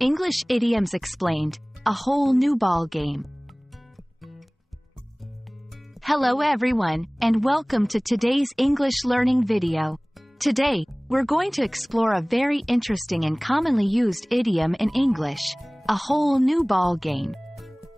English idioms explained, a whole new ball game. Hello everyone, and welcome to today's English learning video. Today, we're going to explore a very interesting and commonly used idiom in English, a whole new ball game.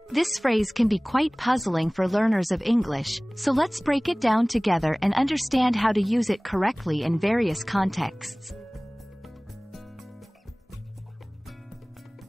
This phrase can be quite puzzling for learners of English, so let's break it down together and understand how to use it correctly in various contexts.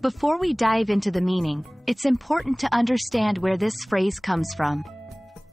Before we dive into the meaning, it's important to understand where this phrase comes from.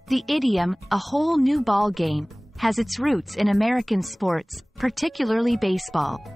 The idiom, a whole new ball game, has its roots in American sports, particularly baseball.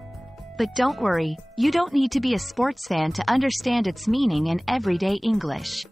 But don't worry, you don't need to be a sports fan to understand its meaning in everyday English.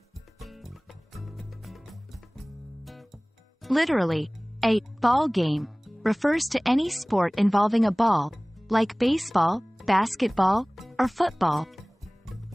Literally, a ball game refers to any sport involving a ball, like baseball, basketball, or football.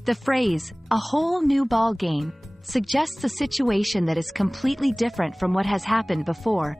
The phrase, a whole new ball game, suggests a situation that is completely different from what has happened before.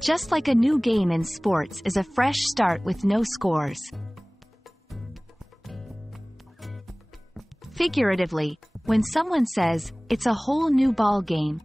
Just like a new game in sports is a fresh start with no scores. Figuratively, when someone says, it's a whole new ball game,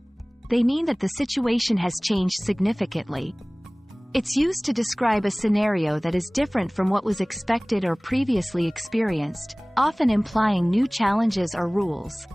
they mean that the situation has changed significantly. It's used to describe a scenario that is different from what was expected or previously experienced, often implying new challenges or rules.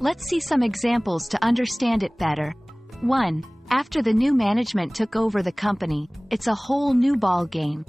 Let's see some examples to understand it better. 1. After the new management took over the company, it's a whole new ball game.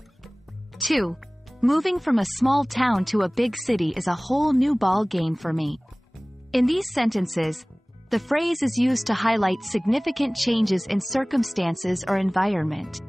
2. Moving from a small town to a big city is a whole new ball game for me. In these sentences, the phrase is used to highlight significant changes in circumstances or environment.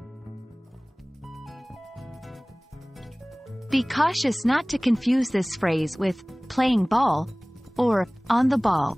Be cautious not to confuse this phrase with playing ball or on the ball.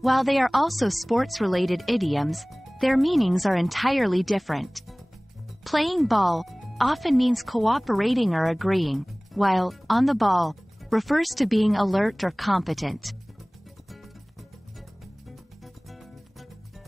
While they are also sports-related idioms, their meanings are entirely different. Playing ball often means cooperating or agreeing, while on the ball refers to being alert or competent.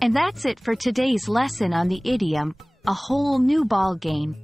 And that's it for today's lesson on the idiom, a whole new ball game.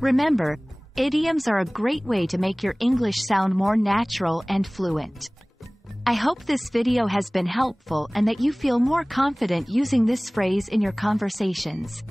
Remember, idioms are a great way to make your English sound more natural and fluent. I hope this video has been helpful and that you feel more confident using this phrase in your conversations.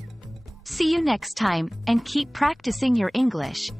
See you next time, and keep practicing your English.